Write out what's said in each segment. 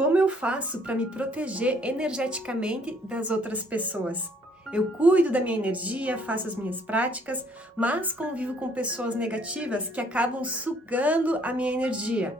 Como eu faço para me proteger energeticamente das outras pessoas? Eu cuido da minha energia, faço as minhas práticas, mas convivo com pessoas negativas que acabam sugando a minha energia.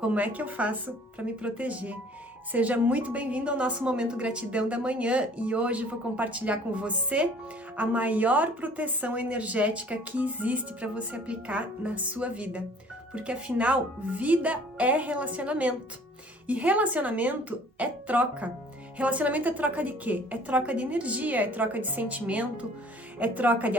Como é que eu faço para me proteger? Seja muito bem-vindo ao nosso momento gratidão da manhã e hoje vou compartilhar com você a maior proteção energética que existe para você aplicar na sua vida. Porque afinal, vida é relacionamento. E relacionamento é troca. Relacionamento é troca de quê? É troca de energia, é troca de sentimento, é troca de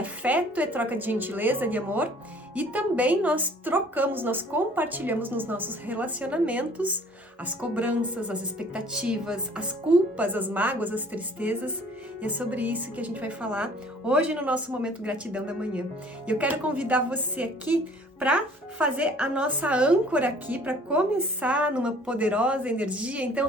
afeto, é troca de gentileza, de amor. E também nós trocamos, nós compartilhamos nos nossos relacionamentos as cobranças, as expectativas, as culpas, as mágoas, as tristezas. E é sobre isso que a gente vai falar hoje no nosso momento gratidão da manhã. E eu quero convidar você aqui para fazer a nossa âncora aqui, para começar numa poderosa energia. Então,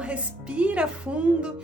respira fundo.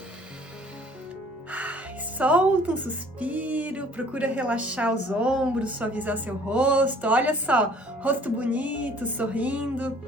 Solta um suspiro, procura relaxar os ombros, suavizar seu rosto. Olha só, rosto bonito, sorrindo.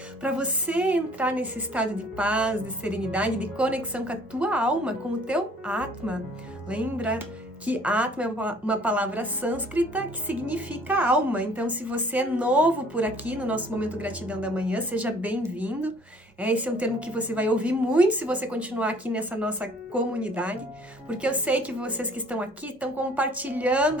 Para você entrar nesse estado de paz, de serenidade, de conexão com a tua alma, com o teu Atma. Lembra que Atma é uma palavra sânscrita que significa alma. Então, se você é novo por aqui no nosso momento gratidão da manhã, seja bem-vindo. É, esse é um termo que você vai ouvir muito se você continuar aqui nessa nossa comunidade, porque eu sei que vocês que estão aqui estão compartilhando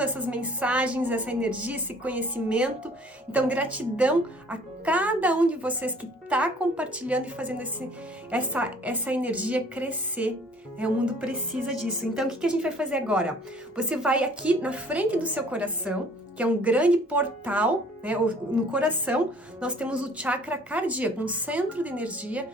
essas mensagens, essa energia, esse conhecimento. Então, gratidão a cada um de vocês que está compartilhando e fazendo esse, essa, essa energia crescer. É, o mundo precisa disso. Então, o que, que a gente vai fazer agora? Você vai aqui na frente do seu coração, que é um grande portal, né? No coração, nós temos o chakra cardíaco, um centro de energia,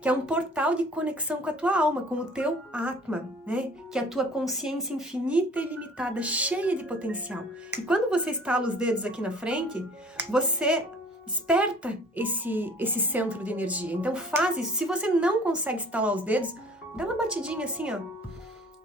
que é um portal de conexão com a tua alma, com o teu Atma, né? Que é a tua consciência infinita e limitada, cheia de potencial. E quando você estala os dedos aqui na frente, você desperta esse, esse centro de energia. Então faz isso. Se você não consegue estalar os dedos, dá uma batidinha assim, ó,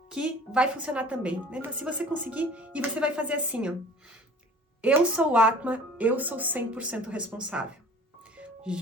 que vai funcionar também. Né? Mas se você conseguir, e você vai fazer assim, ó. Eu sou o Atma, eu sou 100% responsável.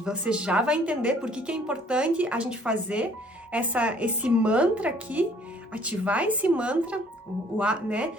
Você já vai entender por que, que é importante a gente fazer essa, esse mantra aqui, ativar esse mantra, o, o, né?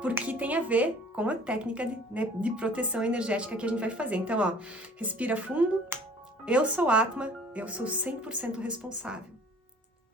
Porque tem a ver com a técnica de, né, de proteção energética que a gente vai fazer. Então, ó, respira fundo. Eu sou Atma, eu sou 100% responsável.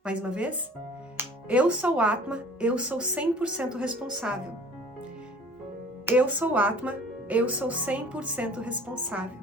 Mais uma vez. Eu sou Atma, eu sou 100% responsável. Eu sou Atma, eu sou 100% responsável.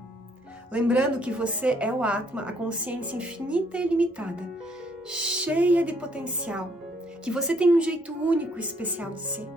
Lembrando que você é o Atma, a consciência infinita e ilimitada, cheia de potencial, que você tem um jeito único e especial de ser.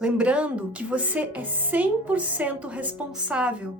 Lembrando que você é 100% responsável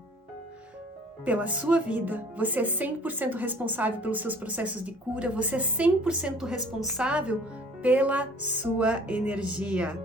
pela sua vida, você é 100% responsável pelos seus processos de cura, você é 100% responsável pela sua energia.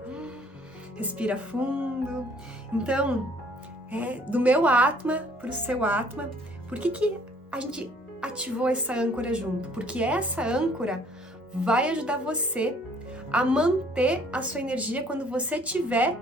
Respira fundo. Então, é, do meu Atma para o seu Atma, por que, que a gente ativou essa âncora junto? Porque essa âncora vai ajudar você a manter a sua energia quando você estiver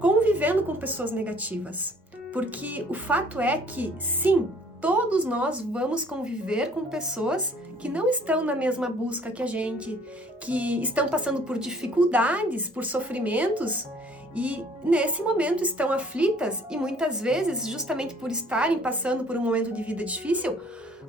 convivendo com pessoas negativas. Porque o fato é que, sim, todos nós vamos conviver com pessoas que não estão na mesma busca que a gente, que estão passando por dificuldades, por sofrimentos e nesse momento estão aflitas e muitas vezes, justamente por estarem passando por um momento de vida difícil,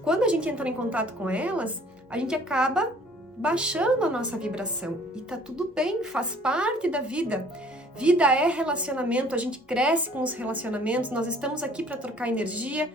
quando a gente entra em contato com elas, a gente acaba baixando a nossa vibração. E tá tudo bem, faz parte da vida. Vida é relacionamento, a gente cresce com os relacionamentos, nós estamos aqui para trocar energia.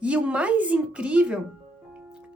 E o mais incrível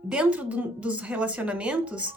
dentro do, dos relacionamentos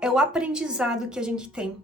é o aprendizado que a gente tem.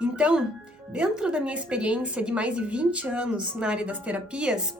Então, dentro da minha experiência de mais de 20 anos na área das terapias,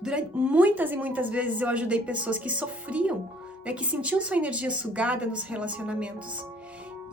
durante muitas e muitas vezes eu ajudei pessoas que sofriam, né, que sentiam sua energia sugada nos relacionamentos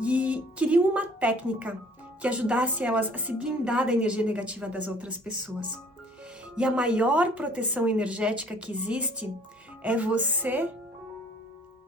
e queriam uma técnica que ajudasse elas a se blindar da energia negativa das outras pessoas. E a maior proteção energética que existe é você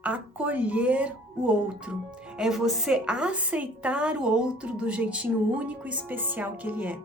acolher o outro, é você aceitar o outro do jeitinho único e especial que ele é.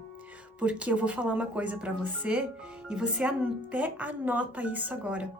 Porque eu vou falar uma coisa para você e você até anota isso agora.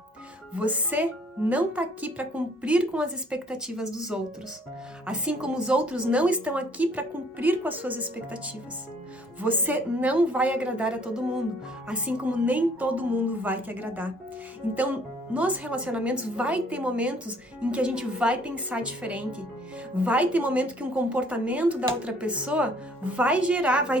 Você não está aqui para cumprir com as expectativas dos outros, assim como os outros não estão aqui para cumprir com as suas expectativas. Você não vai agradar a todo mundo, assim como nem todo mundo vai te agradar. Então, nos relacionamentos vai ter momentos em que a gente vai pensar diferente. Vai ter momento que um comportamento da outra pessoa vai gerar, vai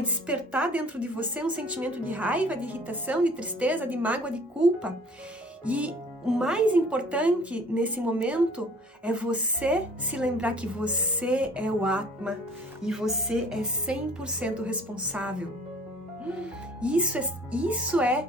despertar dentro de você um sentimento de raiva, de irritação, de tristeza, de mágoa, de culpa. E o mais importante nesse momento é você se lembrar que você é o Atma e você é 100% responsável. Isso é, isso é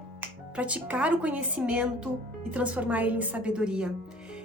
praticar o conhecimento e transformar ele em sabedoria.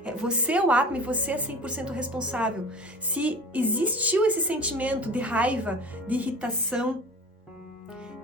É, você é o Atma e você é 100% responsável. Se existiu esse sentimento de raiva, de irritação,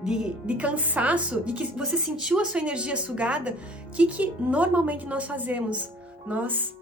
de, de cansaço, de que você sentiu a sua energia sugada, o que, que normalmente nós fazemos? Nós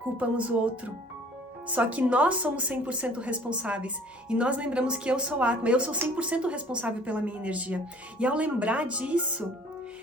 culpamos o outro. Só que nós somos 100% responsáveis. E nós lembramos que eu sou Atma, eu sou 100% responsável pela minha energia. E ao lembrar disso,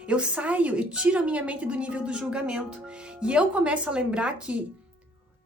eu saio, eu tiro a minha mente do nível do julgamento. E eu começo a lembrar que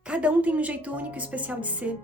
cada um tem um jeito único e especial de ser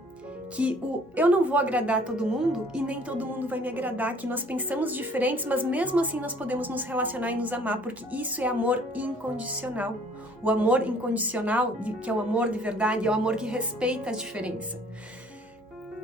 que o eu não vou agradar todo mundo e nem todo mundo vai me agradar, que nós pensamos diferentes, mas mesmo assim nós podemos nos relacionar e nos amar, porque isso é amor incondicional. O amor incondicional, que é o amor de verdade, é o amor que respeita as diferenças.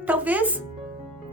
Talvez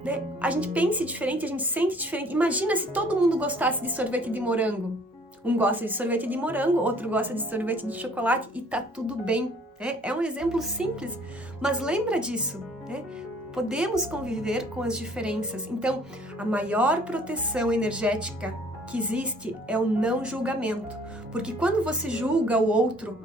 né, a gente pense diferente, a gente sente diferente. Imagina se todo mundo gostasse de sorvete de morango. Um gosta de sorvete de morango, outro gosta de sorvete de chocolate e tá tudo bem. Né? É um exemplo simples, mas lembra disso. Né? Podemos conviver com as diferenças. Então, a maior proteção energética que existe é o não julgamento. Porque quando você julga o outro,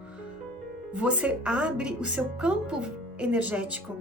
você abre o seu campo energético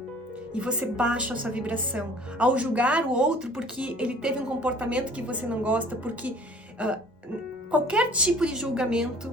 e você baixa a sua vibração. Ao julgar o outro porque ele teve um comportamento que você não gosta, porque uh, qualquer tipo de julgamento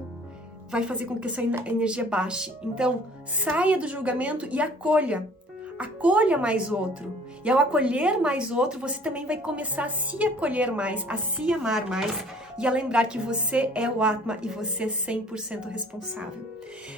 vai fazer com que a sua energia baixe. Então, saia do julgamento e acolha acolha mais outro. E ao acolher mais outro, você também vai começar a se acolher mais, a se amar mais e a lembrar que você é o Atma e você é 100% responsável.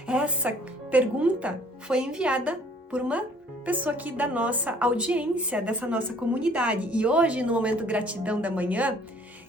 Essa pergunta foi enviada por uma pessoa aqui da nossa audiência, dessa nossa comunidade. E hoje, no momento gratidão da manhã,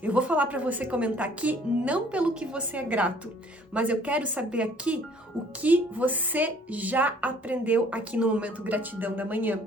eu vou falar para você comentar aqui não pelo que você é grato, mas eu quero saber aqui o que você já aprendeu aqui no momento gratidão da manhã.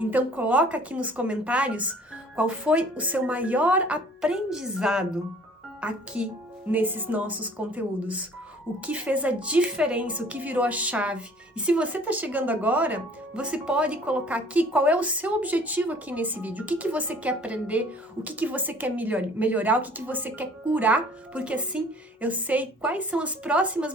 Então coloca aqui nos comentários qual foi o seu maior aprendizado aqui nesses nossos conteúdos o que fez a diferença, o que virou a chave. E se você está chegando agora, você pode colocar aqui qual é o seu objetivo aqui nesse vídeo. O que, que você quer aprender, o que, que você quer melhor, melhorar, o que, que você quer curar, porque assim eu sei quais são as próximas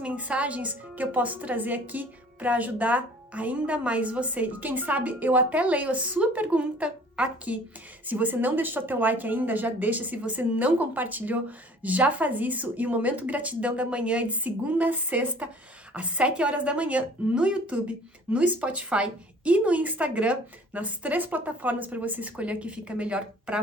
mensagens que eu posso trazer aqui para ajudar ainda mais você. E quem sabe eu até leio a sua pergunta aqui. Se você não deixou teu like ainda, já deixa. Se você não compartilhou, já faz isso. E o Momento Gratidão da Manhã é de segunda a sexta, às 7 horas da manhã, no YouTube, no Spotify e no Instagram, nas três plataformas para você escolher a que fica melhor para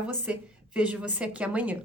você. Vejo você aqui amanhã.